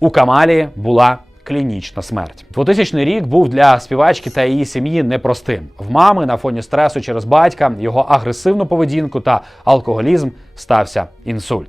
У Камалі була клінічна смерть. 2000 рік був для співачки та її сім'ї непростим. В мами на фоні стресу через батька, його агресивну поведінку та алкоголізм стався інсульт.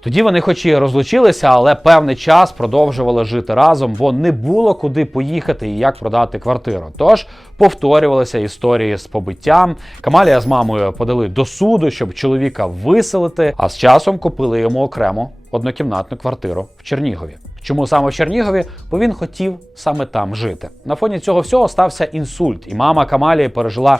Тоді вони, хоч і розлучилися, але певний час продовжували жити разом, бо не було куди поїхати і як продати квартиру. Тож повторювалися історії з побиттям. Камалія з мамою подали до суду, щоб чоловіка виселити, а з часом купили йому окремо однокімнатну квартиру в Чернігові. Чому саме в Чернігові? Бо він хотів саме там жити. На фоні цього всього стався інсульт, і мама Камалії пережила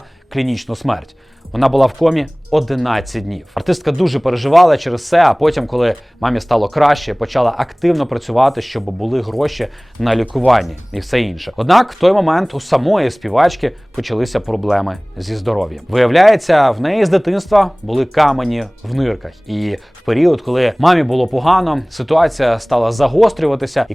клінічну смерть. Вона була в комі 11 днів. Артистка дуже переживала через це. А потім, коли мамі стало краще, почала активно працювати, щоб були гроші на лікування і все інше. Однак в той момент у самої співачки почалися проблеми зі здоров'ям. Виявляється, в неї з дитинства були камені в нирках, і в період, коли мамі було погано, ситуація стала загострюватися, і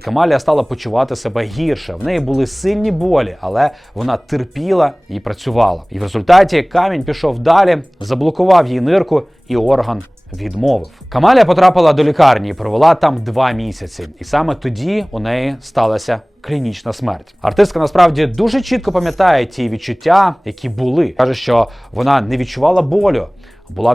Камалія стала почувати себе гірше. В неї були сильні болі, але вона терпіла і працювала. І в результаті камінь пішов далі, заблокував її нирку, і орган відмовив. Камалія потрапила до лікарні і провела там два місяці, і саме тоді у неї сталася. Клінічна смерть. Артистка насправді дуже чітко пам'ятає ті відчуття, які були. Каже, що вона не відчувала болю, була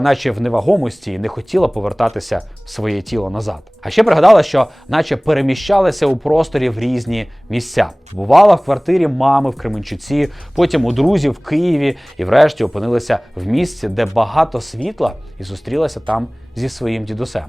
наче в невагомості і не хотіла повертатися в своє тіло назад. А ще пригадала, що наче переміщалася у просторі в різні місця. Бувала в квартирі мами в Кременчуці, потім у друзів в Києві, і врешті опинилася в місці, де багато світла, і зустрілася там зі своїм дідусем.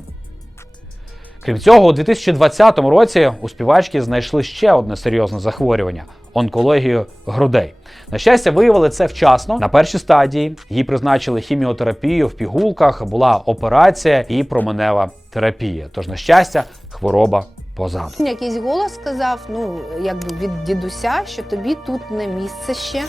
Крім цього, у 2020 році у співачки знайшли ще одне серйозне захворювання онкологію грудей. На щастя, виявили це вчасно. На першій стадії їй призначили хіміотерапію в пігулках, була операція і променева терапія. Тож, на щастя, хвороба позаду. Якийсь голос сказав, ну якби від дідуся, що тобі тут не місце ще.